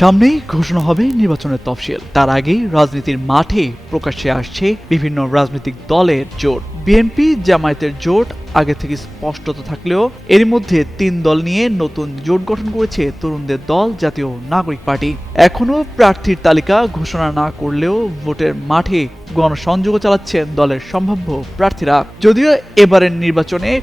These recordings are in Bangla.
সামনেই ঘোষণা হবে নির্বাচনের তফসিল। তার আগেই রাজনীতির মাঠে প্রকাশ্যে আসছে বিভিন্ন রাজনৈতিক দলের জোট। বিএনপি জামায়াতের জোট আগে থেকে স্পষ্টত থাকলেও এর মধ্যে তিন দল নিয়ে নতুন জোট গঠন করেছে তরুণদের দল, জাতীয় নাগরিক পার্টি। এখনও প্রার্থীর তালিকা ঘোষণা না করলেও ভোটের মাঠে গণসংযোগ চালাচ্ছেন দলের সম্ভাব্য প্রার্থীরা। যদিও এবারের নির্বাচনে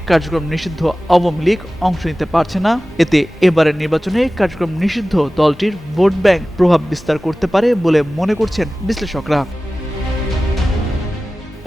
কার্যক্রম নিষিদ্ধ আওয়ামী লীগ অংশ নিতে পারছে না। এতে এবারের নির্বাচনে কার্যক্রম নিষিদ্ধ দলটির ভোট ব্যাংক প্রভাব বিস্তার করতে পারে বলে মনে করছেন বিশ্লেষকরা।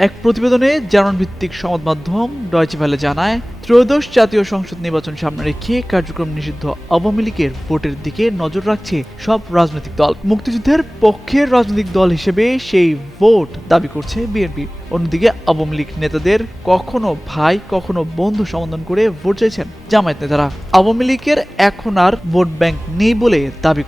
এক প্রতিবেদনে জার্মান ভিত্তিক সংবাদ মাধ্যম ডয়চে ভ্যালে জানায় ত্রয়োদশ জাতীয় সংসদ নির্বাচন সামনে রেখে কার্যক্রম নিষিদ্ধ। আওয়ামী লীগের ভোটের দিকে নজর রাখছে সব রাজনৈতিক দল। মুক্তিযুদ্ধের পক্ষের রাজনৈতিক দল হিসেবে সেই ভোট দাবি করছে বিএনপি। অন্যদিকে আওয়ামী লীগ নেতাদের কখনো ভাই, কখনো বন্ধু সম্বোধন করে ভোট চাইছেন জামায়াত নেতারা। আওয়ামী লীগের এখন আর ভোট ব্যাংক নেই বলে দাবি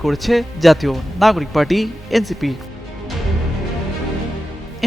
করেছে জাতীয় নাগরিক পার্টি, এনসিপি।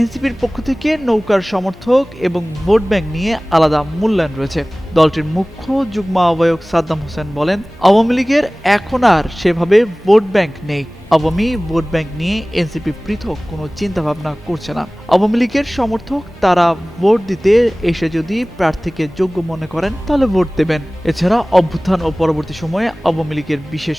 এনসিপির পক্ষ থেকে নৌকার সমর্থক এবং ভোট ব্যাংক নিয়ে আলাদা মূল্যায়ন রয়েছে। দলটির মুখ্য যুগ্ম আহ্বায়ক সাদ্দাম হোসেন বলেন, আওয়ামী লীগের এখন আর সেভাবে ভোট ব্যাংক নেই। আওয়ামী ভোট ব্যাংক নিয়ে এনসিপি পৃথক কোনো চিন্তা ভাবনা করছে না। আওয়ামী লীগের সমর্থক তারা ভোট দিতে এসে যদি প্রার্থীকে যোগ্য মনে করেন, তাহলে ভোট দেবেন। এছাড়া অভ্যুত্থান ও পরবর্তী সময়ে আওয়ামী লীগের বিশেষ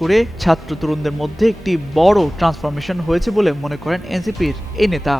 করে ছাত্র তরুণদের মধ্যে একটি বড় ট্রান্সফরমেশন হয়েছে বলে মনে করেন এনসিপির এই নেতা।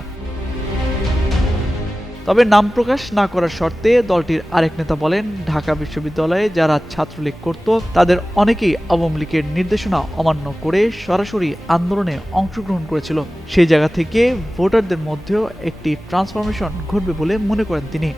তবে নাম প্রকাশ না করার শর্তে দলটির আরেক নেতা বলেন, ঢাকা বিশ্ববিদ্যালয়ে যারা ছাত্রলীগ করত, তাদের অনেকেই আওয়ামী লীগের নির্দেশনা অমান্য করে সরাসরি আন্দোলনে অংশগ্রহণ করেছিল। সেই জায়গা থেকে ভোটারদের মধ্যেও একটি ট্রান্সফরমেশন ঘটবে বলে মনে করেন তিনি।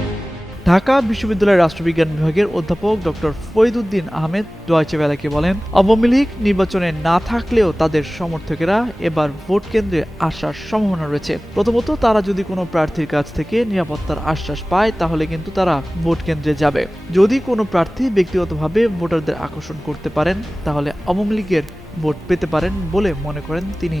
ঢাকা বিশ্ববিদ্যালয়ের রাষ্ট্রবিজ্ঞান বিভাগের অধ্যাপক ডক্টর ফরিদুদ্দিন আহমেদ ডয়চে বেলাকে বলেন, আওয়ামী লীগ নির্বাচনে না থাকলেও তাদের সমর্থকেরা এবার ভোট কেন্দ্রে আসার সম্ভাবনা রয়েছে। প্রথমত, তারা যদি কোনো প্রার্থীর কাছ থেকে নিরাপত্তার আশ্বাস পায়, তাহলে কিন্তু তারা ভোট কেন্দ্রে যাবে। যদি কোনো প্রার্থী ব্যক্তিগতভাবে ভোটারদের আকর্ষণ করতে পারেন, তাহলে আওয়ামী লীগের ভোট পেতে পারেন বলে মনে করেন তিনি।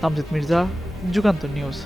তামজিদ মির্জা, যুগান্তর নিউজ।